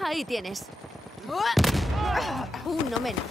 Ahí tienes. Uno menos.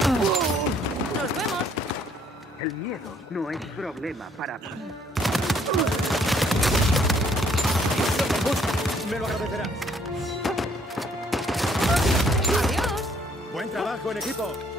¡Nos vemos! El miedo no es problema para mí. Me lo agradecerás. Trabajo en equipo.